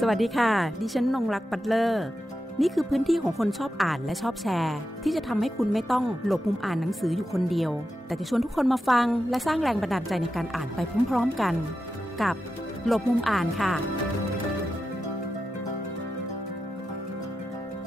สวัสดีค่ะ ดิฉันนงรักปัตเลอร์ นี่คือพื้นที่ของคนชอบอ่านและชอบแชร์ ที่จะทำให้คุณไม่ต้องหลบมุมอ่านหนังสืออยู่คนเดียว แต่จะชวนทุกคนมาฟัง และสร้างแรงบันดาลใจในการอ่านไปพร้อมๆกัน กับหลบมุมอ่านค่ะ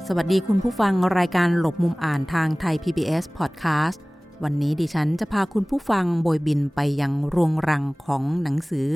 สวัสดีคุณผู้ฟังรายการหลบมุมอ่านทางไทย PBS Podcast วันนี้ดิฉันจะพาคุณผู้ฟังโบยบินไปยังรวงรังของหนังสือ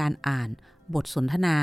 การอ่าน บทสนทนา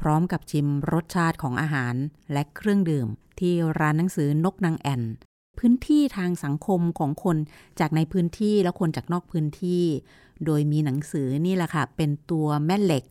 พร้อมกับชิมรสชาติของอาหารและเครื่องดื่ม ที่ร้านหนังสือนกนางแอ่น พื้นที่ทางสังคมของคนจากในพื้นที่และคนจากนอกพื้นที่ โดยมีหนังสือนี่แหละค่ะ เป็นตัวแม่เหล็ก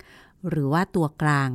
หรือว่าตัวกลาง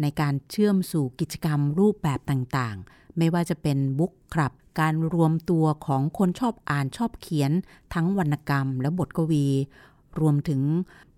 ในการเชื่อมสู่กิจกรรมรูปแบบต่างๆ ไม่ว่าจะเป็นบุ๊กคลับ การรวมตัวของคนชอบอ่านชอบเขียน ทั้งวรรณกรรมและบทกวี รวมถึง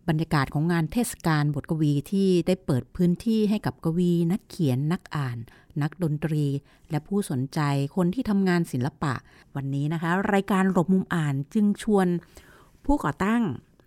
บรรยากาศของงานเทศกาลบทกวีที่ได้เปิดพื้นที่ให้กับกวี นักเขียนนักอ่าน นักดนตรี และผู้สนใจคนที่ทำงานศิลปะ วันนี้นะคะ รายการหลบมุมอ่านจึงชวน ผู้ก่อตั้ง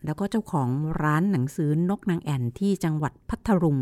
แล้วก็เจ้าของร้านหนังสือนกนางแอ่นที่จังหวัดพัทลุง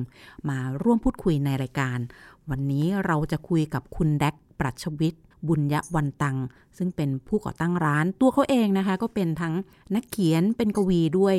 มาร่วมพูดคุยในรายการ วันนี้เราจะคุยกับคุณแดกปรัชวิทย์บุญยวันตัง ซึ่งเป็นผู้ก่อตั้งร้านตัวเขาเองนะคะ ก็เป็นทั้งนักเขียนเป็นกวีด้วย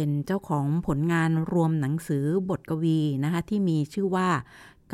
เป็นเจ้าของผลงานรวมหนังสือบทกวีนะคะที่มีชื่อว่า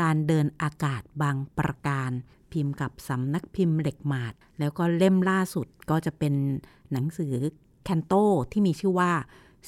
การเดินอากาศบางประการ พิมพ์กับสำนักพิมพ์เหล็กหมาด แล้วก็เล่มล่าสุดก็จะเป็นหนังสือแคนโตที่มีชื่อว่า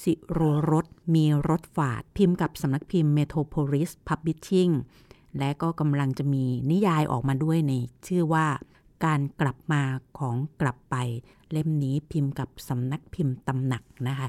สิโรรสมีรถฝาด พิมพ์กับสำนักพิมพ์ Metropolis Publishing และก็กำลังจะมีนิยายออกมาด้วยในชื่อว่าการกลับมาของกลับไป เล่มนี้พิมพ์กับสำนักพิมพ์ตำหนักนะคะ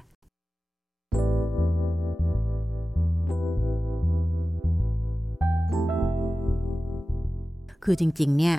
คือจริงๆเนี่ย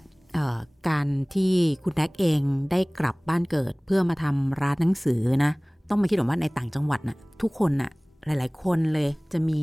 การที่คุณแดกเองได้กลับบ้านเกิด เพื่อมาทำร้านหนังสือนะต้องมาคิดว่าในต่างจังหวัดนะ่ะทุกคนนะ่ะหลายๆ คนเลยจะมี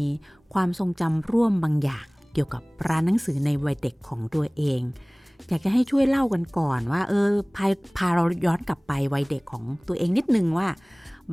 ความทรงจำร่วมบางอย่าง เกี่ยวกับร้านหนังสือในวัยเด็กของตัวเอง อยากจะให้ช่วยเล่ากันก่อนว่า เออพาพาเราย้อนกลับไปวัยเด็กของตัวเองนิดนึงว่า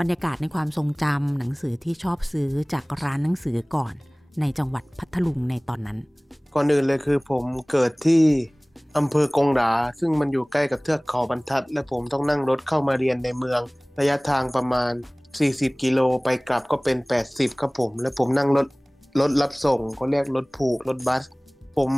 บรรยากาศในความทรงจำหนังสือที่ชอบซื้อจากร้านหนังสือก่อน ในจังหวัดพัทลุงในตอนนั้น ก่อนอื่นเลยคือผมเกิดที่อำเภอกงหราซึ่งมันอยู่ใกล้กับเทือกเขาบรรทัด และผมต้องนั่งรถเข้ามาเรียนในเมือง ระยะทางประมาณ 40 กิโลไปกลับก็เป็น 80 ครับผม และผมนั่งรถรถรับส่งก็เรียกรถผูกรถบัส ผม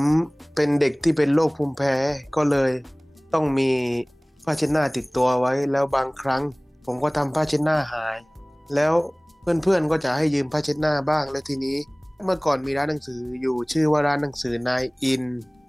เป็นเด็กที่เป็นโรคภูมิแพ้ก็เลยต้องมีผ้าเช็ดหน้าติดตัวไว้ แล้วบางครั้ง ผมก็ทำผ้าเช็ดหน้าหาย แล้วเพื่อนๆก็จะให้ยืมผ้าเช็ดหน้าบ้าง แล้วทีนี้ เมื่อก่อนมีร้านหนังสืออยู่ชื่อว่าร้านหนังสือนายอิน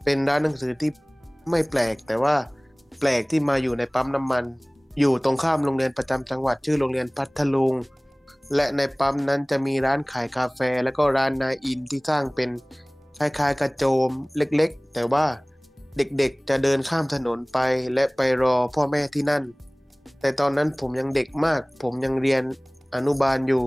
เป็นร้านหนังสือที่ไม่แปลก แต่ว่าแปลกที่มาอยู่ในปั๊มน้ำมัน อยู่ตรงข้ามโรงเรียนประจำจังหวัดชื่อโรงเรียนพัทลุง และในปั๊มนั้นจะมีร้านขายกาแฟ แล้วก็ร้านนายอินที่สร้างเป็นคล้ายๆกระโจมเล็กๆ แต่ว่าเด็กๆ จะเดินข้ามถนนไปและไปรอพ่อแม่ที่นั่น แต่ตอนนั้นผมยังเด็กมาก ผมยังเรียนอนุบาลอยู่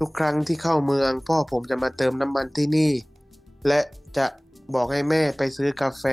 ทุกครั้งที่เข้าเมือง พ่อผมจะมาเติมน้ำมันที่นี่ และจะบอกให้แม่ไปซื้อกาแฟ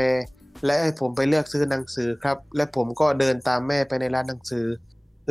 และให้ผมไปเลือกซื้อหนังสือครับ และผมก็เดินตามแม่ไปในร้านหนังสือ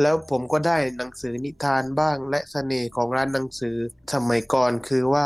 แล้วผมก็ได้หนังสือนิทานบ้าง และเสน่ห์ของร้านหนังสือสมัยก่อนคือว่า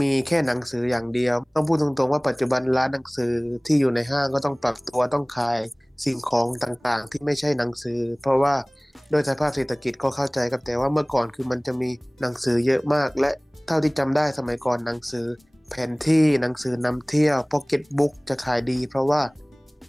มีแค่หนังสืออย่างเดียว ต้องพูดตรงๆว่าปัจจุบันร้านหนังสือที่อยู่ในห้างก็ต้องปรับตัวต้องขาย สิ่งของต่างๆ ที่ไม่ใช่หนังสือ เพราะว่าโดยสภาพเศรษฐกิจก็เข้าใจครับแต่ว่าเมื่อก่อนคือมันจะมีหนังสือเยอะมาก และเท่าที่จำได้สมัยก่อนหนังสือ แผนที่หนังสือนำเที่ยวพ็อกเก็ตบุ๊กจะขายดี เพราะว่า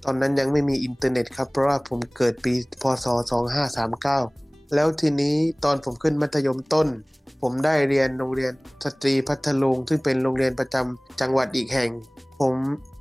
ตอนนั้นยังไม่มีอินเทอร์เน็ตครับ เพราะว่าผมเกิดปีพศ 2539 แล้วทีนี้ตอนผมขึ้นมัธยมต้น ผมได้เรียนโรงเรียนสตรีพัทลุงซึ่งเป็นโรงเรียนประจำจังหวัดอีกแห่ง ผม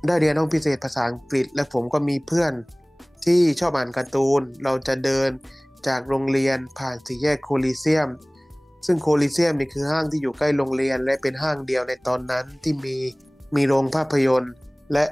ได้เรียนห้องพิเศษภาษาอังกฤษ และผมก็มีเพื่อน ที่ชอบอ่านการ์ตูน เราจะเดินจากโรงเรียนผ่านสี่แยกโคลิเซียม ซึ่งโคลิเซียมนี่คือห้างที่อยู่ใกล้โรงเรียน และเป็นห้างเดียวในตอนนั้นที่มีมีโรงภาพยนตร์ และ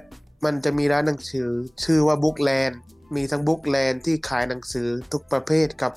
มันจะมีร้านหนังสือชื่อว่าบุ๊กแลนด์มีทั้งบุ๊กแลนด์ที่ขายหนังสือทุกประเภทกับ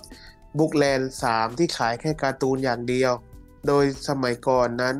บุ๊กแลนด์3ที่ขายแค่การ์ตูนอย่างเดียว โดยสมัยก่อนนั้น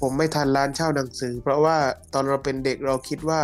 ผมไม่ทันร้านเช่าหนังสือ เพราะว่าตอนเราเป็นเด็กเราคิดว่า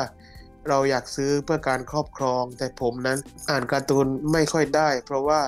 เราอยากซื้อเพื่อการครอบครอง แต่ผมนั้นอ่านการ์ตูนไม่ค่อยได้ เพราะว่า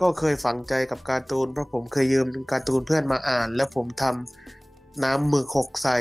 ก็เคยฝังใจกับการ์ตูน เพราะผมเคยยืมการ์ตูนเพื่อนมาอ่าน แล้วผมทำน้ำมือหกใส่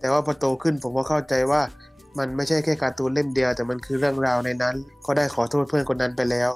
แต่ว่าพอโตขึ้นผมก็เข้าใจว่ามันไม่ใช่แค่การ์ตูนเล่มเดียว แต่มันคือเรื่องราวในนั้น ก็ได้ขอโทษเพื่อนคนนั้นไปแล้ว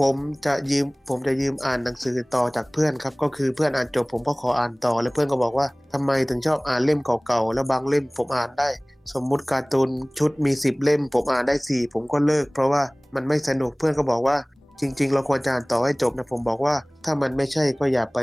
ผมจะยืมผมจะยืมอ่านหนังสือต่อจากเพื่อนครับ ก็คือเพื่อนอ่านจบผมก็ขออ่านต่อ แล้วเพื่อนก็บอกว่าทำไมถึงชอบอ่านเล่มเก่าๆแล้วบางเล่มผมอ่านได้ สมมุติการ์ตูนชุดมี 10 เล่ม ผมอ่านได้ 4 ผมก็เลิก เพราะว่ามันไม่สนุกเพื่อนก็บอกว่า จริง ๆ เราควรจะอ่านต่อให้จบนะผมบอกว่าถ้ามันไม่ใช่ก็อย่าไป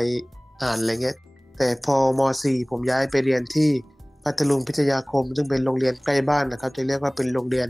อ่านอะไรเงี้ยแต่พอม .4 ผมย้ายไปเรียนที่พัทลุงพิทยาคม ซึ่งเป็นโรงเรียนใกล้บ้านนะครับ จะเรียกว่าเป็นโรงเรียน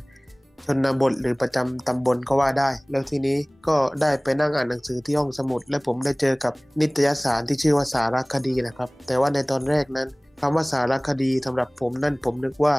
ชนบทหรือประจำตำบลก็ว่าได้ แล้วทีนี้ก็ได้ไปนั่งอ่านหนังสือที่ห้องสมุด และผมได้เจอกับนิตยสารที่ชื่อว่าสารคดีนะครับ แต่ว่าในตอนแรกนั้นคำว่าสารคดีสำหรับผมนั่นผมนึกว่า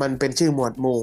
มันเป็นชื่อหมวดหมู่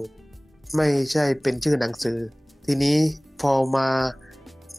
ไม่ใช่เป็นชื่อหนังสือ ทีนี้พอมา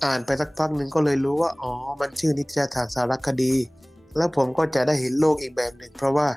อ่านไปสักพักหนึ่งก็เลยรู้ว่าอ๋อมันชื่อนิตยสารสารคดี แล้วผมก็จะได้เห็นโลกอีกแบบหนึ่งเพราะว่า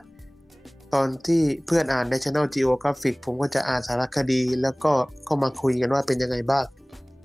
ตอนที่เพื่อนอ่าน National Geographic ผมก็จะอ่านสารคดี แล้วก็ก็มาคุยกันว่าเป็นยังไงบ้าง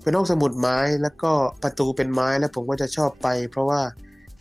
เป็นห้องสมุดไม้แล้วก็ประตูเป็นไม้แล้วผมก็จะชอบไป เพราะว่า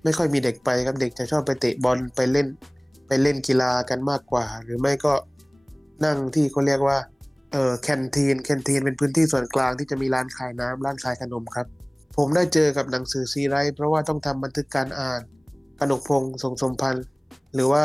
ไม่ค่อยมีเด็กไปครับเด็กจะชอบไปเตะบอลไปเล่น ไปเล่นกีฬากันมากกว่า หรือไม่ก็ นั่งที่เขาเรียกว่าเออแคนทีนแคนทีนเป็นพื้นที่ส่วนกลางที่จะมีร้านขายน้ำร้านขายขนมครับ ผมได้เจอกับหนังสือซีไรต์เพราะว่าต้องทำบันทึกการอ่านกนกพงศ์ทรงสมพันธ์ หรือว่า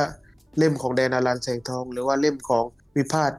เล่มของแดนอารันแสงทอง หรือว่าเล่มของวิพาท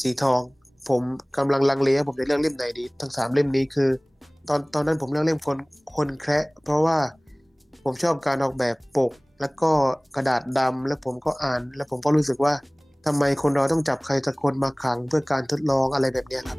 สีทอง ผมกำลังลังเลผมจะเลือกเล่มไหนดี ทั้งสามเล่มนี้คือ ตอนตอนนั้นผมเลือกเล่มคนคนแคระเพราะว่าผมชอบการออกแบบปก แล้วก็กระดาษดำแล้วผมก็อ่าน แล้วผมก็รู้สึกว่า ทำไมคนเราต้องจับใครสักคนมาขังเพื่อการทดลองอะไรแบบนี้ครับ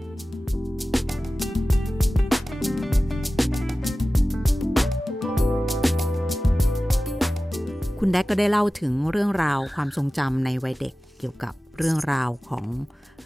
คุณแดกก็ได้เล่าถึงเรื่องราวความทรงจำในวัยเด็กเกี่ยวกับเรื่องราวของ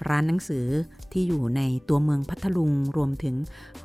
ร้านหนังสือที่อยู่ในตัวเมืองพัทลุงรวมถึง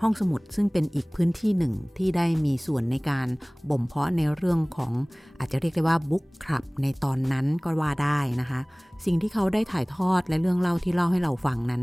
ห้องสมุด ซึ่งเป็นอีกพื้นที่หนึ่งที่ได้มีส่วนในการบ่มเพาะในเรื่องของอาจจะเรียกได้ว่าบุ๊กคลับในตอนนั้นก็ว่าได้นะคะ สิ่งที่เขาได้ถ่ายทอดและเรื่องเล่าที่เล่าให้เราฟังนั้น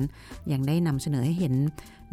ยังได้นำเสนอให้เห็น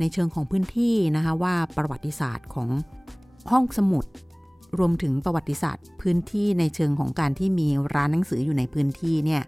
ในเชิงของพื้นที่นะคะว่าประวัติศาสตร์ของห้องสมุด รวมถึงประวัติศาสตร์ พื้นที่ในเชิงของการที่มีร้านหนังสืออยู่ในพื้นที่เนี่ย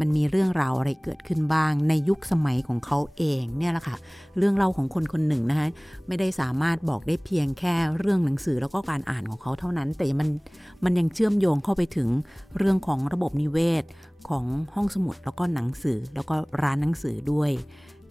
มันมีเรื่องราวอะไรเกิดขึ้นบ้าง ในยุคสมัยของเขาเองเนี่ยแหละค่ะเรื่องเล่าของคนคนหนึ่งนะคะไม่ได้สามารถบอกได้เพียงแค่เรื่องหนังสือแล้วก็การอ่านของเขาเท่านั้น แต่มันมันยังเชื่อมโยงเข้าไปถึงเรื่องของระบบนิเวศของห้องสมุดแล้วก็หนังสือแล้วก็ร้านหนังสือด้วย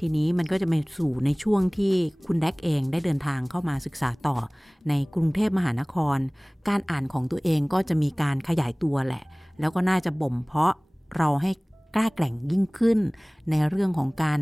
ทีนี้มันก็จะไปสู่ในช่วงที่คุณแดกเองได้เดินทางเข้ามาศึกษาต่อ ในกรุงเทพมหานคร การอ่านของตัวเองก็จะมีการขยายตัวแหละ แล้วก็น่าจะบ่มเพาะเราให้กล้าแกร่งยิ่งขึ้น ในเรื่องของการ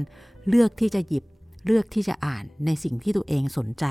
เลือกที่จะหยิบเลือกที่จะอ่านในสิ่งที่ตัวเองสนใจ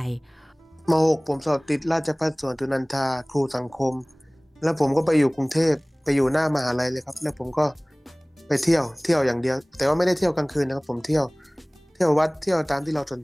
ม .6 ผมสอบติดราชภัฏสวนตุนันทาครูสังคม แล้วผมก็ไปอยู่กรุงเทพไปอยู่หน้ามหาลัยเลยครับ แล้วผมก็ไปเที่ยวเที่ยวอย่างเดียว แต่ว่าไม่ได้เที่ยวกลางคืนนะครับ ผมเที่ยว เที่ยววัดเที่ยวตามที่เราสน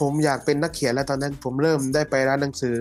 ผมอยากเป็นนักเขียนแล้วตอนนั้น ผมเริ่มได้ไปร้านหนังสือ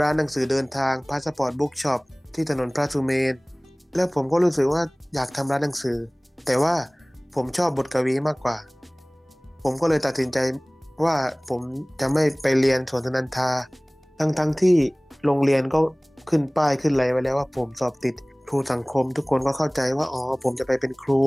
ร้านหนังสือเดินทาง Passport Bookshop ที่ถนนพระสุเมรุแล้วผมก็รู้สึกว่าอยากทำร้านหนังสือ แต่ว่าผมชอบบทกวีมากกว่า ผมก็เลยตัดสินใจว่าผมจะไม่ไปเรียนสวนสุนันทา ทั้งทั้งที่โรงเรียนก็ขึ้นป้ายขึ้นอะไรไว้แล้วว่าผมสอบติดครูสังคม ทุกคนก็เข้าใจว่าอ๋อผมจะไปเป็นครู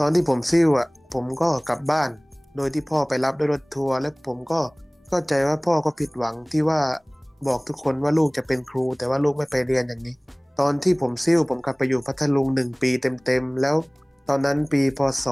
ตอนที่ผมซิ่วอะผมก็กลับบ้าน โดยที่พ่อไปรับด้วยรถทัวร์และผมก็เข้าใจว่าพ่อก็ผิดหวังที่ว่าบอกทุกคนว่าลูกจะเป็นครู แต่ว่าลูกไม่ไปเรียนอย่างนี้ ตอนที่ผมซิ่วผมกลับไปอยู่พัทลุงหนึ่งปีเต็มๆ แล้วตอนนั้นปีพศ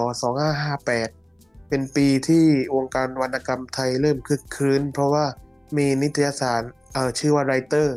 2558 เป็นปีที่วงการวรรณกรรมไทยเริ่มคึกคืนเพราะว่ามีนิตยสารเอ่อชื่อว่าไรเตอร์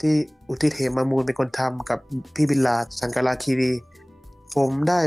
ที่อุทิศเหมามูลเป็นคนทำกับพี่บิลาสันกาลาคีรี ผมได้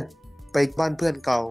ไปบ้านเพื่อนเก่า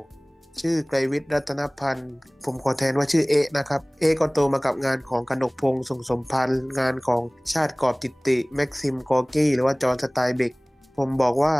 ชื่อไกรวิทย์รัตนพันธ์ ผมขอแทนว่าชื่อเอนะครับ เอก็โตมากับงานของกนกพงศ์สงสมพันธุ์ งานของชาติกอบจิตติ แม็กซิมกอร์กี้ หรือว่าจอห์นสไตน์เบ็ค ผมบอกว่า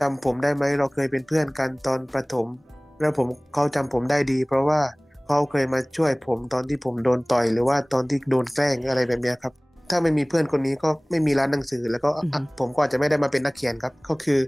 จำผมได้ไหมเราเคยเป็นเพื่อนกันตอนประถม แล้วผมเขาจำผมได้ดี เพราะว่าเขาเคยมาช่วยผมตอนที่ผมโดนต่อยหรือว่าตอนที่โดนแกล้งอะไรแบบนี้ครับถ้าไม่มีเพื่อนคนนี้ก็ไม่มีร้านหนังสือ แล้วก็ผมก็อาจจะไม่ได้มาเป็นนักเขียนครับ ก็คือ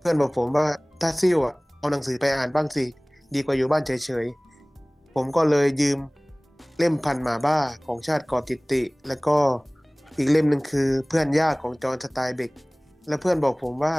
เพื่อนบอกผมว่าถ้าซิ่วอะเอาหนังสือไปอ่านบ้างสิ ดีกว่าอยู่บ้านเฉยๆ ผมก็เลยยืมเล่มพันหมาบ้าของชาติกอบจิตติ แล้วก็อีกเล่มหนึ่งคือเพื่อนยากของจอห์นสไตเบกและเพื่อนบอกผมว่า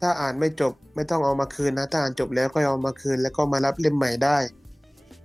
ถ้าอ่านไม่จบไม่ต้องเอามาคืนนะถ้าอ่านจบแล้วก็เอามาคืน แล้วก็มารับเล่มใหม่ได้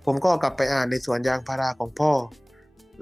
ผมก็กลับไปอ่านในสวนยางพาราของพ่อ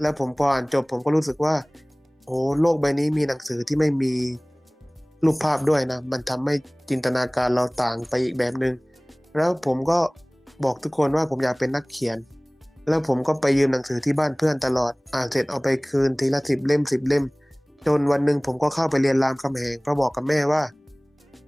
แล้วผมพออ่านจบผมก็รู้สึกว่าโอ้โลกใบนี้มีหนังสือที่ไม่มีรูปภาพด้วยนะ มันทำให้จินตนาการเราต่างไปอีกแบบหนึง่ง แล้วผมก็บอกทุกคนว่าผมอยากเป็นนักเขียน แล้วผมก็ไปยืมหนังสือที่บ้านเพื่อนตลอด อ่านเสร็จเอาไปคืนทีละสิบเล่มสิบเล่ม จนวันหนึ่งผมก็เข้าไปเรียนรามคำแหงเพราะบอกกับแม่ว่า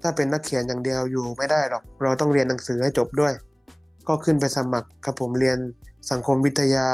ถ้าเป็นนักเขียนอย่างเดียวอยู่ไม่ได้หรอก เราต้องเรียนหนังสือให้จบด้วย ก็ขึ้นไปสมัครครับผมเรียนสังคมวิทยา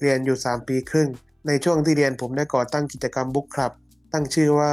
เรียนอยู่ 3 ปีครึ่ง ในช่วงที่เรียนผมได้ก่อตั้งกิจกรรมบุ๊กคลับ ตั้งชื่อว่า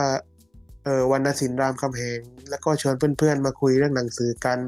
เออวรรณศิลป์รามคำแหง แล้วก็ชวนเพื่อนๆมาคุยเรื่องหนังสือกัน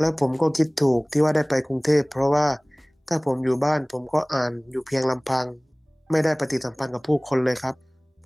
แล้วผมก็คิดถูกที่ว่าได้ไปกรุงเทพ เพราะว่าถ้าผมอยู่บ้านผมก็อ่านอยู่เพียงลำพัง ไม่ได้ปฏิสัมพันธ์กับผู้คนเลยครับ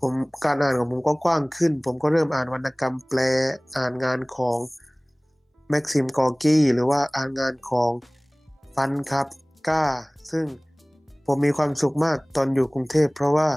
ผมการอ่านของผมก็กว้างขึ้น ผมก็เริ่มอ่านวรรณกรรมแปลอ่านงานของแม็กซิมกอร์กี้หรือว่าอ่านงานของฟันครับก้า ซึ่งผมมีความสุขมากตอนอยู่กรุงเทพ เพราะว่า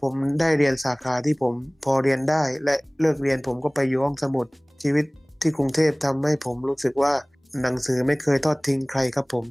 ผมได้เรียนสาขาที่ผมพอเรียนได้ และเลิกเรียนผมก็ไปอยู่ห้องสมุดชีวิต ที่กรุงเทพทำให้ผมรู้สึกว่าหนังสือไม่เคยทอดทิ้งใครครับผม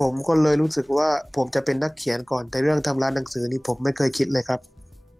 ผมก็เลยรู้สึกว่าผมจะเป็นนักเขียนก่อน แต่เรื่องทำร้านหนังสือนี่ผมไม่เคยคิดเลยครับ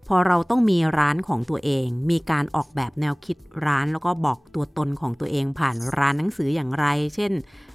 พอเราต้องมีร้านของตัวเอง มีการออกแบบแนวคิดร้านแล้วก็บอกตัวตนของตัวเองผ่านร้านหนังสืออย่างไร เช่น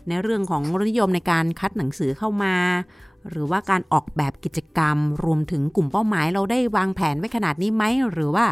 ในเรื่องของรสนิยมในการคัดหนังสือเข้ามา หรือว่าการออกแบบกิจกรรม รวมถึงกลุ่มเป้าหมาย เราได้วางแผนไว้ขนาดนี้ไหม หรือว่า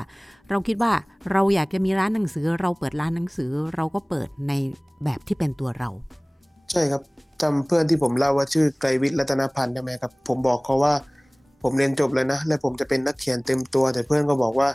เราคิดว่าเราอยากจะมีร้านหนังสือ เราเปิดร้านหนังสือ เราก็เปิดในแบบที่เป็นตัวเรา ใช่ครับจำเพื่อนที่ผมเล่าว่าชื่อไกรวิทย์รัตนพันธ์ใช่ไหมครับ ผมบอกเขาว่าผมเรียนจบเลยนะ และผมจะเป็นนักเขียนเต็มตัว แต่เพื่อนก็บอกว่า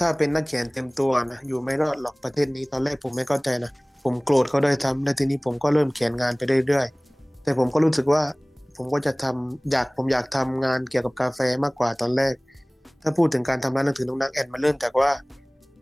ถ้าเป็นนักเขียนเต็มตัวนะอยู่ไม่รอดหรอกประเทศนี้ตอนแรกผมไม่เข้าใจนะผมโกรธเขาด้วยทำและทีนี้ผมก็เริ่มเขียนงานไปเรื่อยๆแต่ผมก็รู้สึกว่า ผมก็จะทำอยากผมอยากทำงานเกี่ยวกับกาแฟมากกว่าตอนแรก ถ้าพูดถึงการทำร้านหนังสือน้องนักแอนมันเริ่มจากว่า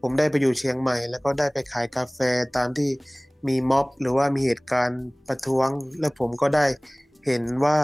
ผมได้ไปอยู่เชียงใหม่ แล้วก็ได้ไปขายกาแฟตามที่มีม็อบ หรือว่ามีเหตุการณ์ประท้วง และผมก็ได้เห็นว่า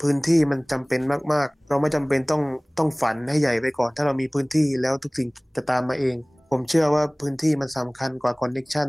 พื้นที่มันจำเป็นมากๆ เราไม่จำเป็นต้องต้องฝันให้ใหญ่ไปก่อน ถ้าเรามีพื้นที่แล้วทุกสิ่งจะตามมาเอง ผมเชื่อว่าพื้นที่มันสำคัญกว่าคอนเน็ชัน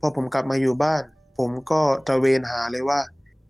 พอผมกลับมาอยู่บ้าน ผมก็ตระเวนหาเลยว่า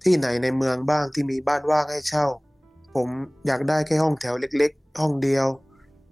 ที่ไหนในเมืองบ้างที่มีบ้านว่างให้เช่า ผมอยากได้แค่ห้องแถวเล็ก ๆ ห้องเดียว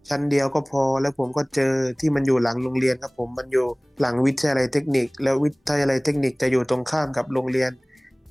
ชั้นเดียวก็พอแล้วผมก็เจอที่มันอยู่หลังโรงเรียนครับผมมันอยู่หลังวิทยาลัยเทคนิค แล้ววิทยาลัยเทคนิคจะอยู่ตรงข้ามกับโรงเรียน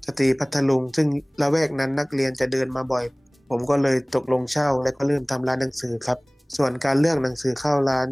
สตรีพัทลุง ซึ่งละแวกนั้นนักเรียนจะเดินมาบ่อย ผมก็เลยตกลงเช่าและก็เริ่มทำร้านหนังสือครับ ส่วนการเลือกหนังสือเข้าร้าน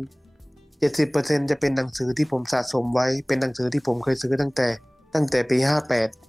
70%จะเป็นหนังสือที่ผมสะสมไว้เป็นหนังสือที่ผมเคยซื้อตั้งแต่ ตั้งแต่ปี 58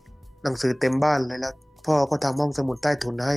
หนังสือเต็มบ้านเลยแล้ว พ่อก็ทำห้องสมุดใต้ถุนให้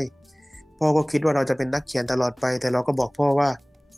พ่อก็คิดว่าเราจะเป็นนักเขียนตลอดไป แต่เราก็บอกพ่อว่า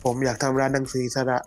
ผมอยากทำร้านหนังสืออิสระ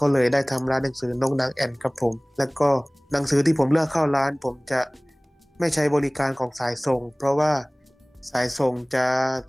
ก็เลยได้ทำร้านหนังสือนกนางแอ่นครับผม แล้วก็หนังสือที่ผมเลือกเข้าร้าน ผมจะไม่ใช้บริการของสายส่ง เพราะว่าสายส่งจะ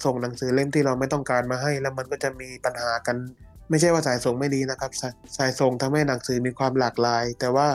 ส่งหนังสือเล่มที่เราไม่ต้องการมาให้ แล้วมันก็จะมีปัญหากัน ไม่ใช่ว่าสายส่งไม่ดีนะครับ สายสายส่งทำให้หนังสือมีความหลากหลาย แต่ว่า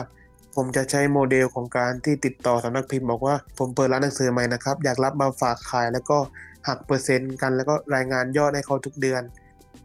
ผมจะใช้โมเดลของการที่ติดต่อสำนักพิมพ์บอกว่าผมเปิดร้านหนังสือใหม่นะครับ อยากรับมาฝากขายแล้วก็หักเปอร์เซ็นต์กัน แล้วก็รายงานยอดให้เขาทุกเดือน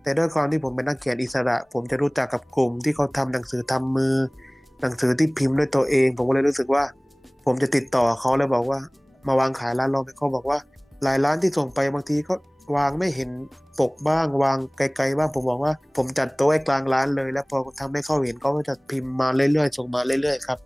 แต่ด้วยความที่ผมเป็นนักเขียนอิสระ ผมจะรู้จักกับกลุ่มที่เขาทำหนังสือทำมือ หนังสือที่พิมพ์ด้วยตัวเอง ผมก็เลยรู้สึกว่า ผมจะติดต่อเขาแล้วบอกว่า มาวางขายร้านเราไปเขาบอกว่าหลายร้านที่ส่งไปบางทีก็ วางไม่เห็นปกบ้าง วางไกลๆบ้างผมบอกว่า ผมจัดโต๊ะไว้กลางร้านเลย แล้วพอทำให้เขาเห็นเขาก็จะพิมพ์มาเรื่อยๆส่งมาเรื่อยๆครับ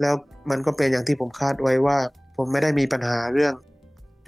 แล้วมันก็เป็นอย่างที่ผมคาดไว้ว่า ผมไม่ได้มีปัญหาเรื่อง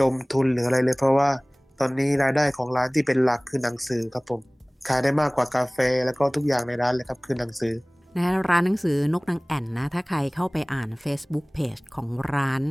จมทุนหรืออะไรเลย เพราะว่าตอนนี้รายได้ของร้านที่เป็นหลักคือหนังสือครับผมขายได้มากกว่ากาแฟแล้วก็ทุกอย่างในร้านเลยครับคือหนังสือนะร้านหนังสือนกนางแอ่นนะ ถ้าใครเข้าไปอ่าน Facebook Page ของร้าน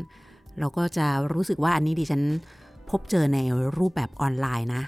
เราก็จะรู้สึกว่าอันนี้ดิฉัน พบเจอในรูปแบบออนไลน์นะ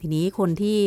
ทีนี้คนที่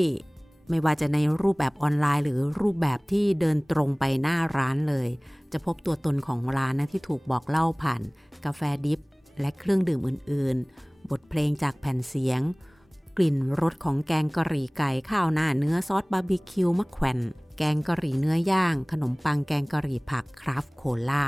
ไม่ว่าจะในรูปแบบออนไลน์ หรือรูปแบบที่เดินตรงไปหน้าร้านเลย จะพบตัวตนของร้านนะที่ถูกบอกเล่าผ่าน กาแฟ drip และเครื่องดื่มอื่น ๆ บทเพลงจากแผ่นเสียง กลิ่นรสของแกงกะหรี่ไก่ข้าวหน้าเนื้อซอสบาร์บีคิวมะแขว่นแกงกะหรี่เนื้อย่าง ขนมปังแกงกะหรี่ผัก craft cola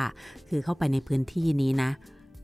คือเข้าไปในพื้นที่นี้นะ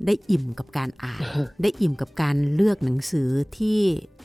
ได้อิ่มกับการอ่าน ได้อิ่มกับการเลือกหนังสือที่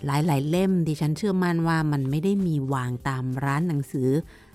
หลายๆ เล่มดิฉันเชื่อมั่นว่ามันไม่ได้มีวางตามร้านหนังสือ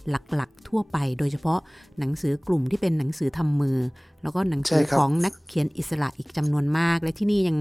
หลักๆ ทั่วไป โดยเฉพาะหนังสือกลุ่มที่เป็นหนังสือทำมือ แล้วก็หนังสือของนักเขียนอิสระอีกจำนวนมาก และที่นี่ยัง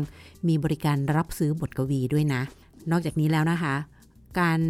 มีบริการรับซื้อบทกวีด้วยนะ นอกจากนี้แล้วนะคะ การ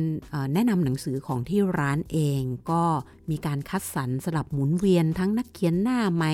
แนะนำหนังสือของที่ร้านเองก็มีการคัดสรรสลับหมุนเวียนทั้งนักเขียนหน้าใหม่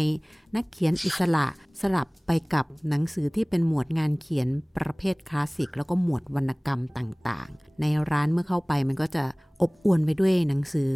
นักเขียนอิสระสลับไปกับหนังสือที่เป็นหมวดงานเขียนประเภทคลาสสิก แล้วก็หมวดวรรณกรรมต่างๆ ในร้านเมื่อเข้าไปมันก็จะอบอวลไปด้วยหนังสือ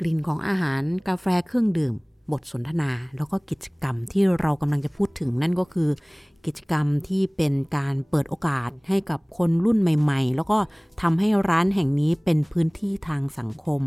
กลิ่นของอาหารกาแฟเครื่องดื่ม บทสนทนา แล้วก็กิจกรรมที่เรากำลังจะพูดถึงนั่นก็คือ กิจกรรมที่เป็นการเปิดโอกาสให้กับคนรุ่นใหม่ ๆ แล้วก็ทำให้ร้านแห่งนี้เป็นพื้นที่ทางสังคม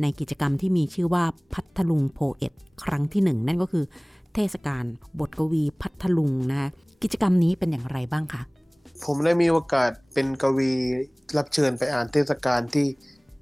ในกิจกรรมที่มีชื่อว่าพัทลุงโพเอ็ดครั้งที่หนึ่งนั่นก็คือเทศกาลบทกวีพัทลุงนะกิจกรรมนี้เป็นอย่างไรบ้างคะผมได้มีโอกาสเป็นกวีรับเชิญไปอ่านเทศกาลที่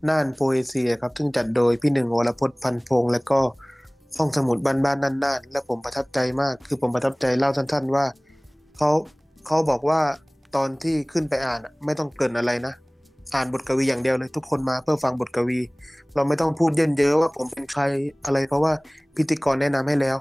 น่านโพเอเซียครับ ซึ่งจัดโดยพี่หนึ่งวรพจน์พันพงศ์และก็ห้องสมุดบ้านบ้านน่านๆและผมประทับใจมาก คือผมประทับใจเล่าท่านๆว่า เขาเขาบอกว่าตอนที่ขึ้นไปอ่านไม่ต้องเกินอะไรนะ อ่านบทกวีอย่างเดียวเลยทุกคนมาเพื่อฟังบทกวี เราไม่ต้องพูดเยินเยอะว่าผมเป็นใครอะไร เพราะว่าพิธีกรแนะนำให้แล้ว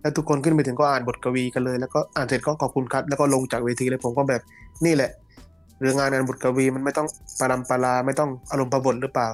แล้วทุกคนขึ้นไปถึงก็อ่านบทกวีกันเลย แล้วก็อ่านเสร็จก็ขอบคุณครับ แล้วก็ลงจากเวทีเลยผมก็แบบนี่แหละเรื่องงานอ่านบทกวีมันไม่ต้องปรำปราไม่ต้องอารมณ์ประบทหรือเปล่า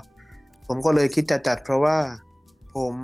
ผมก็เลยคิดจะจัดเพราะว่าผม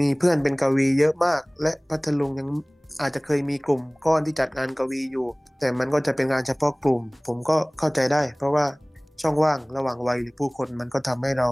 มีเพื่อนเป็นกวีเยอะมาก และพัทลุงยัง อาจจะเคยมีกลุ่มก้อนที่จัดงานกวีอยู่ แต่มันก็จะเป็นงานเฉพาะกลุ่ม ผมก็เข้าใจได้ เพราะว่าช่องว่างระหว่างวัยหรือผู้คนมันก็ทำให้เรา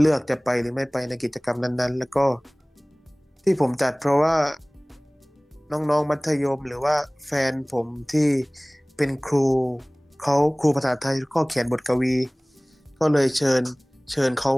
เลือกจะไปหรือไม่ไปในกิจกรรมนั้นๆ แล้วก็ ที่ผมจัดเพราะว่าน้องๆมัธยม หรือว่าแฟนผมที่เป็นครูเขาครูภาษาไทยก็เขียนบทกวี ก็เลยเชิญเชิญเขา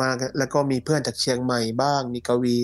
มาแล้วก็มีเพื่อนจากเชียงใหม่บ้างมีกวี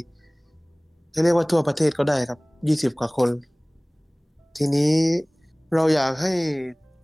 จะเรียกว่าทั่วประเทศก็ได้ครับ ยี่สิบกว่าคน ทีนี้เราอยากให้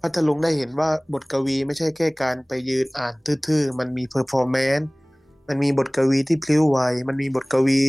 พัทลุงได้เห็นว่าบทกวีไม่ใช่แค่การไปยืนอ่านทื่อๆ มันมี performance มันมีบทกวีที่พลิ้วไหวมันมีบทกวี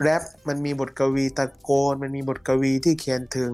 แรปมันมีบทกวีตะโกน มันมีบทกวีที่เขียนถึง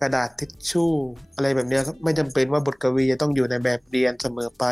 กระดาษทิชชู่ อะไรแบบนี้ครับไม่จำเป็นว่าบทกวีจะต้องอยู่ในแบบเรียนเสมอไป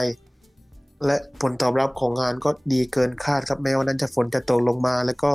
และผลตอบรับของงานก็ดีเกินคาดครับแม้ว่านั้นจะฝนจะตกลงมา แล้วก็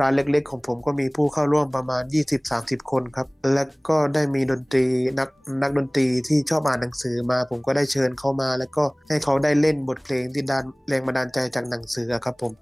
ร้านเล็กๆ ของผมก็มีผู้เข้าร่วมประมาณ 20-30 คนครับ และก็ได้มีดนตรีนักนักดนตรีที่ชอบอ่านหนังสือมา ผมก็ได้เชิญเข้ามา แล้วก็ให้เขาได้เล่นบทเพลงที่ดันแรงบันดาลใจจากหนังสือครับผม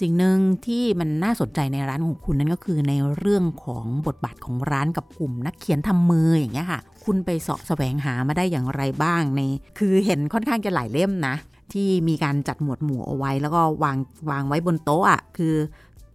สิ่งหนึ่งที่มันน่าสนใจในร้านของคุณนั่นก็คือในเรื่องของบทบาทของร้านกับกลุ่มนักเขียนทำมืออย่างเงี้ยค่ะ คุณไปสอบแสวงหามาได้อย่างไรบ้างใน คือเห็นค่อนข้างจะหลายเล่มนะ ที่มีการจัดหมวดหมู่เอาไว้ แล้วก็วางวางไว้บนโต๊ะอะคือ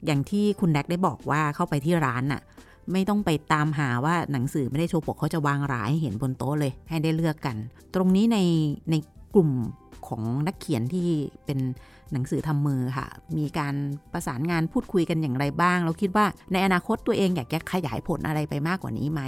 อย่างที่คุณแดกได้บอกว่าเข้าไปที่ร้านน่ะ ไม่ต้องไปตามหาว่าหนังสือไม่ได้โชว์ปกเขาจะวางรายให้เห็นบนโต๊ะเลย ให้ได้เลือกกัน ตรงนี้ในในกลุ่มของนักเขียนที่เป็นหนังสือทำมือค่ะ มีการประสานงานพูดคุยกันอย่างไรบ้างเราคิดว่าในอนาคตตัวเองอยากจะขยายผลอะไรไปมากกว่านี้ไหม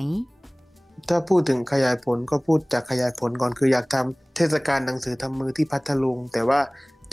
ถ้าพูดถึงขยายผลก็พูดจากขยายผลก่อนคืออยากทำเทศกาลหนังสือทำมือที่พัทลุง แต่ว่า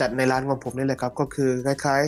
จัดในร้านของผมนี่แหละครับ ก็คือคล้าย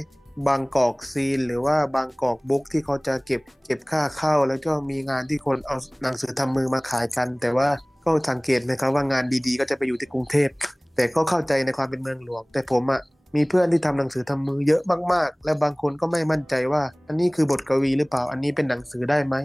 บางกอกซีนหรือว่าบางกอกบุ๊กที่เขาจะเก็บเก็บค่าเข้า แล้วก็มีงานที่คนเอาหนังสือทำมือมาขายกัน แต่ว่าก็สังเกตนะครับว่างานดีๆ ก็จะไปอยู่ที่กรุงเทพ แต่ก็เข้าใจในความเป็นเมืองหลวง แต่ผมอะมีเพื่อนที่ทำหนังสือทำมือเยอะมากๆ และบางคนก็ไม่มั่นใจว่า อันนี้คือบทกวีหรือเปล่าอันนี้เป็นหนังสือได้ไหม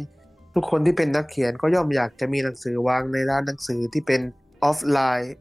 ทุกคนที่เป็นนักเขียนก็ย่อมอยากจะมีหนังสือวางในร้านหนังสือที่เป็นออฟไลน์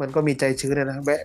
มันก็มีใจชื้นนะแวะ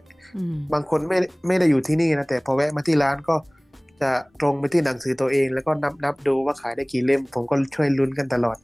บางคนไม่ไม่ได้อยู่ที่นี่นะแต่พอแวะมาที่ร้านก็ จะตรงไปที่หนังสือตัวเอง แล้วก็นับนับดูว่าขายได้กี่เล่ม ผมก็ช่วยลุ้นกันตลอด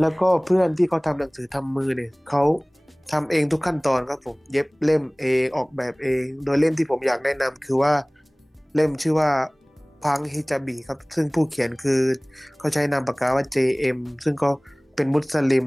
แล้วก็เพื่อนที่เขาทำหนังสือทำมือเนี่ยเขาทำเองทุกขั้นตอนครับผมเย็บเล่มเองออกแบบเอง โดยเล่มที่ผมอยากแนะนำคือว่าเล่มชื่อว่าพังฮิจาบีครับ ซึ่งผู้เขียนคือเขาใช้นามปากกาว่า JM ซึ่งก็เป็นมุสลิม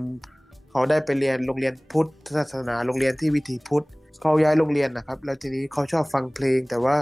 เขาได้ไปเรียนโรงเรียนพุทธศาสนาโรงเรียนที่วิถีพุทธเขาย้ายโรงเรียนนะครับ แล้วทีนี้เขาชอบฟังเพลง แต่ว่า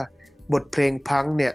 บทเพลงพังเนี่ย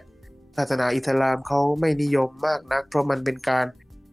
ศาสนาอิสลามเขาไม่นิยมมากนัก เพราะมันเป็นการ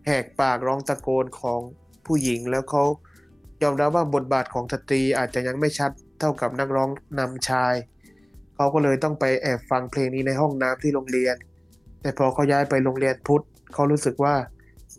แหกปากร้องตะโกนของผู้หญิงแล้วเขายอมรับว่าบทบาทของสตรีอาจจะยังไม่ชัดเท่ากับนักร้องนำชาย เขาก็เลยต้องไปแอบฟังเพลงนี้ในห้องน้ำที่โรงเรียน แต่พอเขาย้ายไปโรงเรียนพุทธเขารู้สึกว่า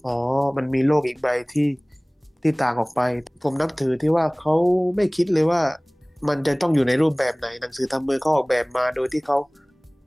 อ๋อ มันมีโลกอีกใบที่ที่ต่างออกไป ผมนับถือที่ว่าเขาไม่คิดเลยว่า มันจะต้องอยู่ในรูปแบบไหนหนังสือทำมือเขาออกแบบมาโดยที่เขา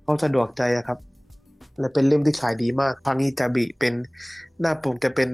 เขาสะดวกใจครับ และเป็นเล่มที่ขายดีมากพังฮิจาบิเป็นหน้าปกจะเป็น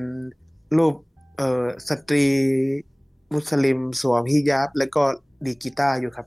รูปเอ่อสตรีมุสลิม สวมฮิญาบ และก็ดีกีตาร์อยู่ครับ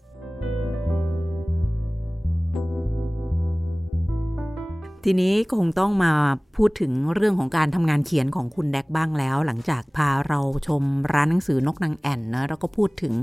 ทีนี้คงต้องมาพูดถึงเรื่องของการทำงานเขียนของคุณแดกบ้างแล้ว หลังจากพาเราชมร้านหนังสือนกนางแอ่นนะแล้วก็พูดถึง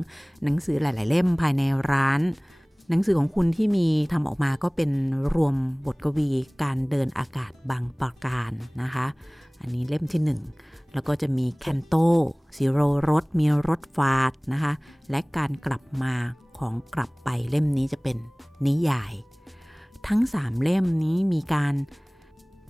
หนังสือหลาย ๆ เล่มภายในร้าน หนังสือของคุณที่มีทำออกมาก็เป็นรวมบทกวีการเดินอากาศบางประการนะคะ อันนี้เล่มที่หนึ่งแล้วก็จะมีแคนโตซีโรรถมีรถฟาดนะคะ และการกลับมาของกลับไปเล่มนี้จะเป็นนิยาย ทั้ง3เล่มนี้มีการ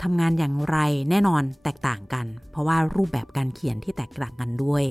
ทำงานอย่างไรแน่นอนแตกต่างกัน เพราะว่ารูปแบบการเขียนที่แตกต่างกันด้วย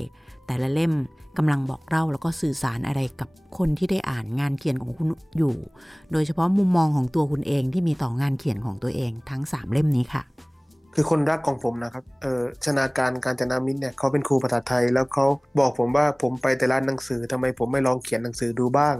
แต่ละเล่ม กำลังบอกเล่าแล้วก็สื่อสารอะไรกับคนที่ได้อ่านงานเขียนของคุณอยู่ โดยเฉพาะมุมมองของตัวคุณเองที่มีต่องานเขียนของตัวเองทั้ง 3 เล่มนี้ค่ะ คือคนรักของผมนะครับเออชนาการการจนามิตรเนี่ยเขาเป็นครูภาษาไทย แล้วเขาบอกผมว่าผมไปแต่ร้านหนังสือทำไมผมไม่ลองเขียนหนังสือดูบ้าง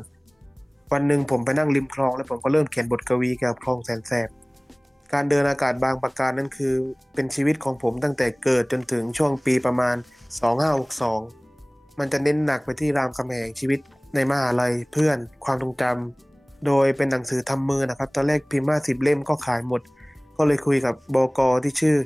วันหนึ่งผมไปนั่งริมคลอง แล้วผมก็เริ่มเขียนบทกวีเกี่ยวกับคลองแสนแสบการเดินอากาศบางประการนั่นคือเป็นชีวิตของผมตั้งแต่เกิดจนถึงช่วงปีประมาณ 2562 มันจะเน้นหนักไปที่รามคำแหงชีวิตในมหาลัยเพื่อนความทรงจำโดยเป็นหนังสือทำมือนะครับ ตอนแรกพิมพ์มาสิบเล่มก็ขายหมด ก็เลยคุยกับบอกอที่ชื่อ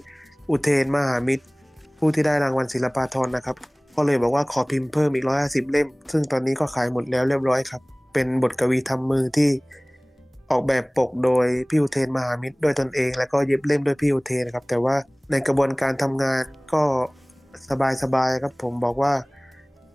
อุเทนมหามิตร ผู้ที่ได้รางวัลศิลปาทรนะครับ ก็เลยบอกว่าขอพิมพ์เพิ่มอีก150เล่ม ซึ่งตอนนี้ก็ขายหมดแล้วเรียบร้อยครับ เป็นบทกวีทำมือที่ออกแบบปกโดยพี่อุเทนมหามิตรด้วยตนเอง แล้วก็เย็บเล่มด้วยพี่อุเทนนะครับ แต่ว่าในกระบวนการทำงานก็สบายๆครับผมบอกว่า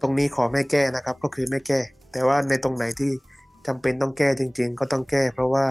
ตรงนี้ขอไม่แก้นะครับก็คือไม่แก้ แต่ว่าในตรงไหนที่จำเป็นต้องแก้จริง ๆ ก็ต้องแก้ เพราะว่า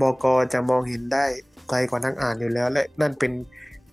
บกจะมองเห็นได้ไกลกว่านักอ่านอยู่แล้ว และนั่นเป็น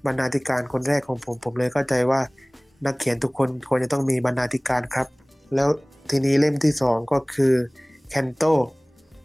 บรรณาธิการคนแรกของผม ผมเลยเข้าใจว่านักเขียนทุกคนควรจะต้องมีบรรณาธิการครับ แล้วทีนี้เล่มที่ 2 ก็คือแคนโต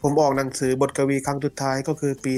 ผมออกหนังสือบทกวีครั้งสุดท้ายก็คือปี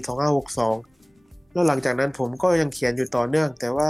2562 แล้วหลังจากนั้นผมก็ยังเขียนอยู่ต่อเนื่อง แต่ว่า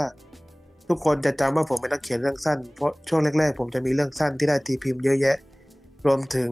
ทุกคนจะจำว่าผมเป็นนักเขียนเรื่องสั้น เพราะช่วงแรกๆ ผมจะมีเรื่องสั้นที่ได้ตีพิมพ์เยอะแยะ รวมถึง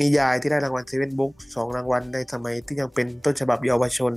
นิยายที่ได้รางวัลเซเว่นบุ๊กสองรางวัลในสมัยที่ยังเป็นต้นฉบับเยาวชน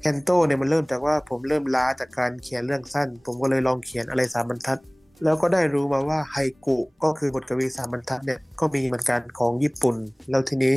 แคนโตเนี่ยมันเริ่มจากว่าผมเริ่มล้าจากการเขียนเรื่องสั้น ผมก็เลยลองเขียนอะไรสามบรรทัด แล้วก็ได้รู้มาว่าไฮกุก็คือบทกวีสามบรรทัดเนี่ยก็มีเหมือนกันของญี่ปุ่น แล้วทีนี้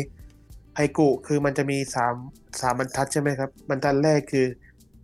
ไฮกุคือมันจะมี3 3บรรทัดใช่ไหมครับบรรทัดแรกคือ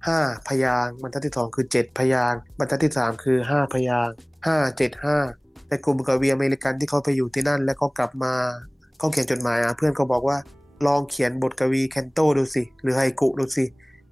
5 พยางบรรทัดที่ 2 คือ 7 พยางบรรทัดที่ 3 คือ 5 พยาง5 7 5 แต่กลุ่มกวีอเมริกันที่เขาไปอยู่ที่นั่น แล้วเขากลับมาเขาเขียนจดหมายอะเพื่อนเขาบอกว่าลองเขียนบทกวีแคนโตดูสิ หรือไฮกุดูสิ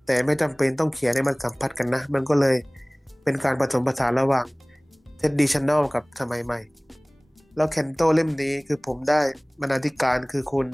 แต่ไม่จำเป็นต้องเขียนให้มันสัมพัทธ์กันนะ มันก็เลยเป็นการผสมผสานระหว่าง traditional กับสมัยใหม่ แล้วแคนโตเล่มนี้คือผมได้บรรณาธิการคือคุณ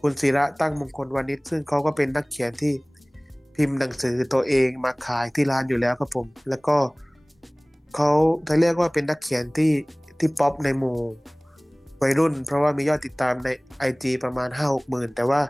คุณศิระตั้งมงคลวานิชซึ่งเขาก็เป็นนักเขียนที่ พิมพ์หนังสือตัวเองมาขายที่ร้านอยู่แล้วครับผม แล้วก็เขาจะเรียกว่าเป็นนักเขียนที่ที่ป๊อปในหมู่วัยรุ่น เพราะว่ามียอดติดตามใน IG ประมาณ 5-6หมื่นแต่ว่า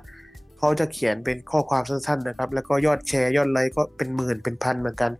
เขาจะเขียนเป็นข้อความสั้นๆนะครับ แล้วก็ยอดแชร์ยอดไลค์ก็เป็นหมื่นเป็นพันเหมือนกัน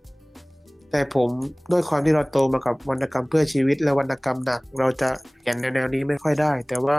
แต่ผมด้วยความที่เราโตมากับวรรณกรรมเพื่อชีวิตและวรรณกรรมหนัก เราจะเขียนแนวนี้ไม่ค่อยได้ แต่ว่า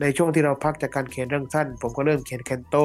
ในช่วงที่เราพักจากการเขียนเรื่องสั้น ผมก็เริ่มเขียนแคนโต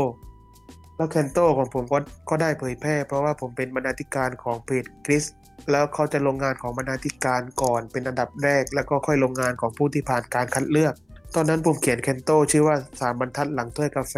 แล้วแคนโตของผมก็ก็ได้เผยแพร่ เพราะว่าผมเป็นบรรณาธิการของเพจคริสแล้วเขาจะลงงานของบรรณาธิการก่อนเป็นอันดับแรก แล้วก็ค่อยลงงานของผู้ที่ผ่านการคัดเลือก ตอนนั้นผมเขียนแคนโตชื่อว่าสามบรรทัดหลังถ้วยกาแฟ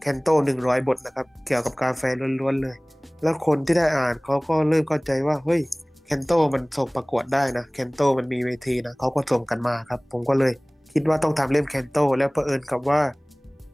แคนโตหนึ่งร้อยบทนะครับ เกี่ยวกับกาแฟล้วนๆเลย แล้วคนที่ได้อ่านเขาก็เริ่มเข้าใจว่าเฮ้ยแคนโตมันส่งประกวดได้นะแคนโตมันมีเวทีนะเขาก็ส่งกันมาครับ ผมก็เลยคิดว่าต้องทำเล่มแคนโตแล้วเผอิญกับว่า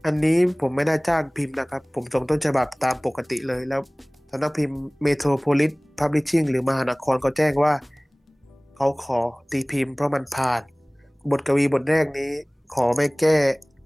อันนี้ผมไม่ได้จ้างพิมพ์นะครับ ผมส่งต้นฉบับตามปกติเลยแล้วสำนักพิมพ์เมโทรโพลิสพับลิชชิ่งหรือมหานครเขาแจ้งว่า เขาขอตีพิมพ์เพราะมันผ่าน บทกวีบทแรกนี้ ขอไม่แก้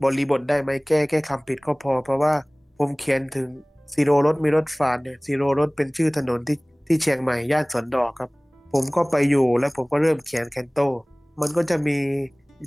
บริบทได้ไหมแก้แก้คำผิดก็พอ เพราะว่าผมเขียนถึงซีโรรถมีรถฝานเนี่ยซีโรรถเป็นชื่อถนนที่ที่เชียงใหม่ย่านสวนดอกครับ ผมก็ไปอยู่แล้วผมก็เริ่มเขียนแคนโต มันก็จะมี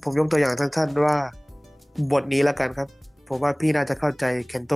ผมยกตัวอย่างสั้นๆว่า บทนี้แล้วกันครับ ผมว่าพี่น่าจะเข้าใจแคนโต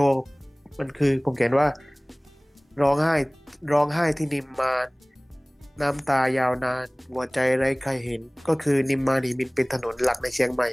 มันคือผมเขียนว่า ร้องไห้ร้องไห้ที่นิมมาน น้ำตายาวนาน หัวใจไร้ใครเห็น ก็คือนิมมานีมินเป็นถนนหลักในเชียงใหม่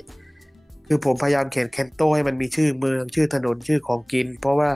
คือผมพยายามเขียนแคนโตให้มันมีชื่อเมืองชื่อถนนชื่อของกิน เพราะว่า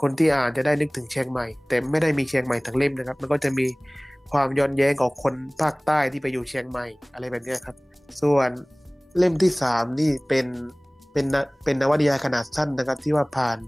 คนที่อ่านจะได้นึกถึงเชียงใหม่ แต่ไม่ได้มีเชียงใหม่ทั้งเล่มนะครับ มันก็จะมีความย้อนแย้งของคนภาคใต้ที่ไปอยู่เชียงใหม่อะไรแบบนี้ครับ ส่วนเล่มที่สามนี่เป็น เป็นเป็นนวนิยายขนาดสั้นนะครับ ที่ว่าผ่าน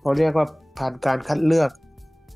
เขาเรียกว่าผ่านการคัดเลือก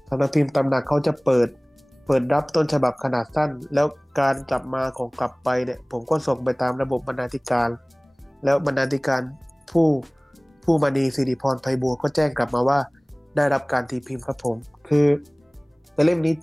สำนักพิมพ์ตำหนักเขาจะเปิด เปิดรับต้นฉบับขนาดสั้น แล้วการกลับมาของกลับไปเนี่ยผมก็ส่งไปตามระบบบรรณาธิการ แล้วบรรณาธิการผู้ผู้มณีสิริพรไพบัวก็แจ้งกลับมาว่า ได้รับการตีพิมพ์ครับผม คือแต่เล่มนี้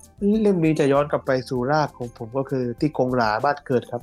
เล่มนี้จะย้อนกลับไปสู่รากของผมก็คือที่กงหลาบ้านเกิดครับ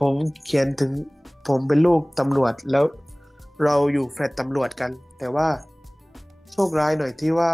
ผมเขียนถึงผมเป็นลูกตำรวจแล้ว เราอยู่แฟลตตำรวจกัน แต่ว่าโชคร้ายหน่อยที่ว่า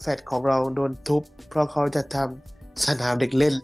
แฟลตของเราโดนทุบ เพราะเขาจะทำสนามเด็กเล่น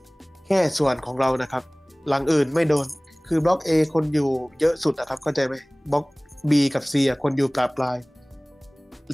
แค่ส่วนของเรานะครับ หลังอื่นไม่โดน คือบล็อก A คนอยู่เยอะสุดนะครับเข้าใจไหมบล็อก B กับ C อะคนอยู่ปลาปลาย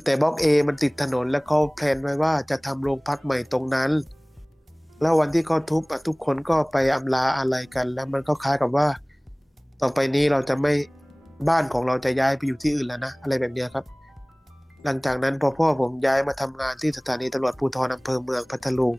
แต่บล็อก A มันติดถนนแล้วเขาแพลนไว้ว่าจะทำโรงพักใหม่ตรงนั้น แล้ววันที่เขาทุบทุกคนก็ไปอำลาอะไรกัน แล้วมันก็คล้ายกับว่า ต่อไปนี้เราจะไม่ บ้านของเราจะย้ายไปอยู่ที่อื่นแล้วนะอะไรแบบนี้ครับ หลังจากนั้นพอพ่อผมย้ายมาทำงานที่สถานีตำรวจภูธรอำเภอเมืองพัทลุง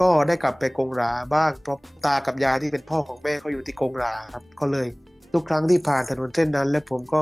ก็ได้กลับไปกงราบ้างเพราะตากับยายที่เป็นพ่อของแม่เขาอยู่ที่กงราครับ ก็เลย ทุกครั้งที่ผ่านถนนเส้นนั้น และผมก็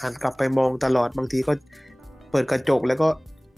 หันกลับไปมองตลอดบางทีก็เปิดกระจกแล้วก็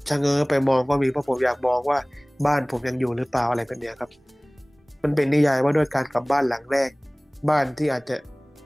ชะเง้อไปมองก็มีเพราะผมอยากมองว่าบ้านผมยังอยู่หรือเปล่าอะไรแบบนี้ครับ มันเป็นนิยายว่าด้วยการกลับบ้านหลังแรก บ้านที่อาจจะ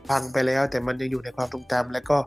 พังไปแล้วแต่มันยังอยู่ในความทรงจำแล้วก็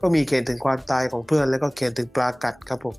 ก็มีเขียนถึงความตายของเพื่อน แล้วก็เขียนถึงปลากัดครับผม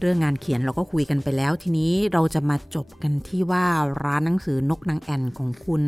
เรื่องงานเขียนเราก็คุยกันไปแล้ว ทีนี้เราจะมาจบกันที่ว่าร้านหนังสือนกนางแอ่นของคุณ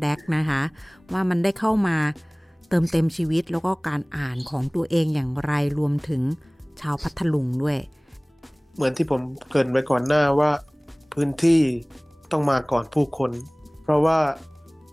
แดกนะคะ ว่ามันได้เข้ามาเติมเต็มชีวิตแล้วก็การอ่านของตัวเองอย่างไรรวมถึงชาวพัทลุงด้วย เหมือนที่ผมเกรินไว้ก่อนหน้าว่าพื้นที่ ต้องมาก่อนผู้คน เพราะว่า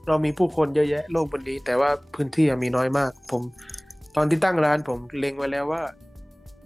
เรามีผู้คนเยอะแยะโลกบนนี้ แต่ว่าพื้นที่มีน้อยมาก ผม ตอนที่ตั้งร้านผมเล็งไว้แล้วว่า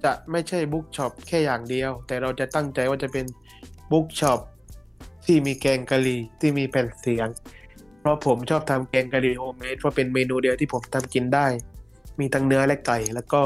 จะไม่ใช่ bookshop แค่อย่างเดียว แต่เราจะตั้งใจว่าจะเป็น bookshop ที่มีแกงกะหรี่ที่มีแผ่นเสียง เพราะผมชอบทำแกงกะหรี่ homemade เพราะเป็นเมนูเดียวที่ผมทำกินได้ มีทั้งเนื้อและไก่แล้วก็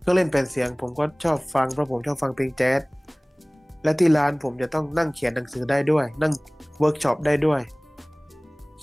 เครื่องเล่นแผ่นเสียง ผมก็ชอบฟังเพราะผมชอบฟังเพลงแจ๊ส และที่ร้านผมจะต้องนั่งเขียนหนังสือได้ด้วย นั่งเวิร์กช็อปได้ด้วย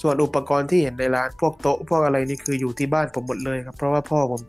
ส่วนอุปกรณ์ที่เห็นในร้านพวกโต๊ะพวกอะไรนี่คืออยู่ที่บ้านผมหมดเลยครับ เพราะว่าพ่อผม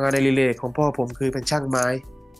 งานในรีเลย์ของพ่อผมคือเป็นช่างไม้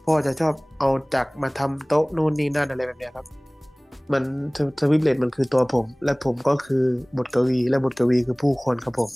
พ่อจะชอบเอาจักรมาทำโต๊ะนู่นนี่นั่นอะไรแบบนี้ครับ มันสวิตเลตมันคือตัวผม และผมก็คือบทกวี และบทกวีคือผู้คนครับผม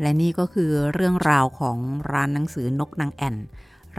และนี่ก็คือเรื่องราวของร้านหนังสือนกนางแอ่น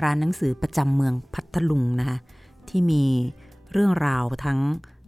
ร้านหนังสือประจำเมืองพัทลุงนะคะที่มี เรื่องราวทั้ง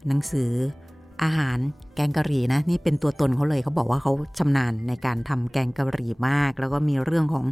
หนังสือ อาหารแกงกะหรี่นะนี่เป็นตัวตนเขาเลยเขาบอกว่าเขาชำนาญในการทำแกงกะหรี่มาก แล้วก็มีเรื่องของ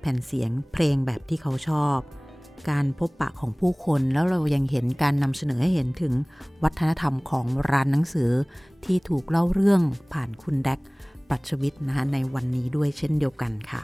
แผ่นเสียงเพลงแบบที่เขาชอบ การพบปะของผู้คนแล้วเรายังเห็นการนำเสนอให้เห็นถึงวัฒนธรรมของร้านหนังสือที่ถูกเล่าเรื่องผ่านคุณแดกปัชวิทนะคะในวันนี้ด้วยเช่นเดียวกันค่ะ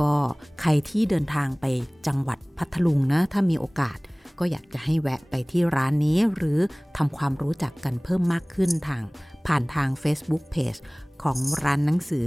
ก็ใครที่เดินทางไปจังหวัดพัทลุงนะถ้ามีโอกาส ก็อยากจะให้แวะไปที่ร้านนี้ หรือทำความรู้จักกันเพิ่มมากขึ้นทาง ผ่านทาง Facebook Page ของร้านหนังสือ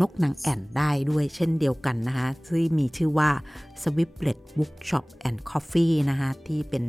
นกนางแอ่นได้ด้วยเช่นเดียวกันนะคะที่มีชื่อว่า s w i p l e t Bookshop and Coffee นะคะที่เป็น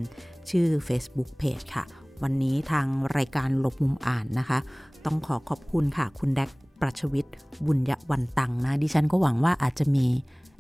ชื่อ Facebook Page ค่ะ วันนี้ทางรายการหลบมุมอ่านนะคะ ต้องขอขอบคุณค่ะ คุณแดกประชวิทย์บุญยวันตังนะดิฉันก็หวังว่าอาจจะมี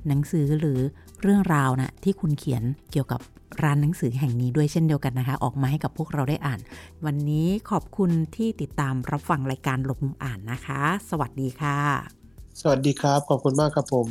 หนังสือหรือเรื่องราวนะที่คุณเขียนเกี่ยวกับ ร้านหนังสือแห่งนี้ด้วยเช่นเดียวกันนะคะ ออกมาให้กับพวกเราได้อ่าน วันนี้ขอบคุณที่ติดตามรับฟังรายการหลบมุมอ่านนะคะ สวัสดีค่ะ สวัสดีครับ ขอบคุณมากครับผม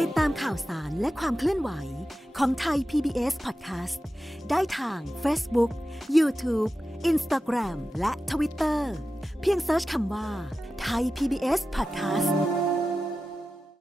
ติดตามข่าวสารและความเคลื่อนไหวของไทย PBS Podcast ได้ทาง Facebook, YouTube, Instagram และ Twitter เพียงเซิร์ชคำว่าไทย PBS Podcast